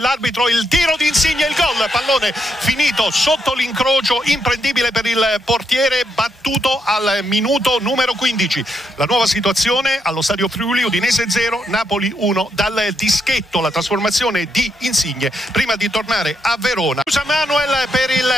L'arbitro il tiro di Insigne il gol, pallone finito sotto l'incrocio, imprendibile per il portiere battuto al minuto numero 15. La nuova situazione allo stadio Friuli, Udinese 0, Napoli 1 dal dischetto, la trasformazione di Insigne prima di tornare a Verona. Usa Manuel per il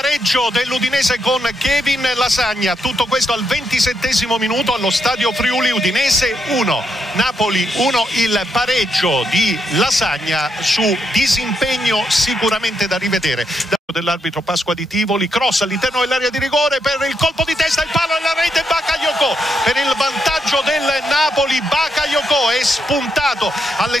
pareggio dell'Udinese con Kevin Lasagna, tutto questo al 27 minuto allo stadio Friuli, Udinese 1, Napoli 1 il pareggio di Lasagna su disimpegno sicuramente da rivedere. Dell'arbitro Pasqua di Tivoli, cross all'interno dell'area di rigore per il colpo di testa, il palo e la rete Bakayoko per il vantaggio del Napoli, Bakayoko è spuntato alle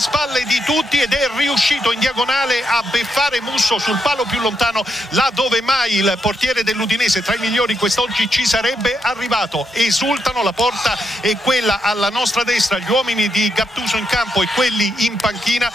spalle di tutti ed è riuscito in diagonale a beffare Musso sul palo più lontano là dove mai il portiere dell'Udinese tra i migliori quest'oggi ci sarebbe arrivato, esultano, la porta è quella alla nostra destra, gli uomini di Gattuso in campo e quelli in panchina